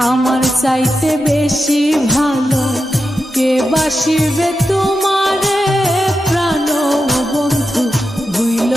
আমার চাইতে বেশি ভালো কে বাসিবে তোমারে প্রাণ বন্ধু ভুইল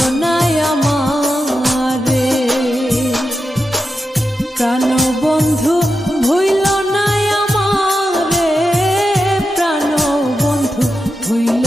প্রাণ বন্ধু নাই প্রাণ বন্ধু ভুইল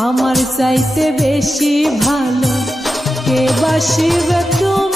আমার চাইতে বেশি ভালো কে বাসিবে তোমারে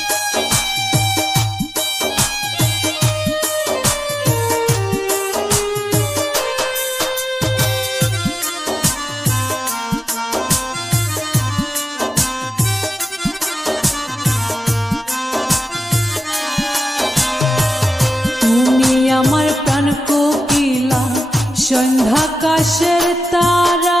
সন্ধ্যাকাশের তারা,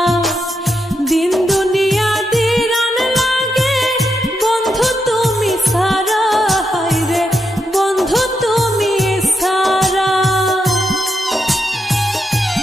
দিন দুনিয়া দিরান লাগে। বন্ধু তুমি সারা হাইরে বন্ধু তুমি সারা।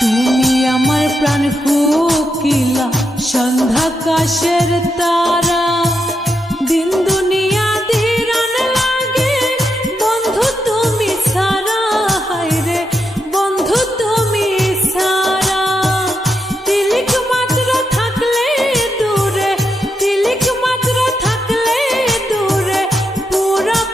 তুমি আমার প্রাণ কোকিলা সন্ধ্যাকাশের তারা।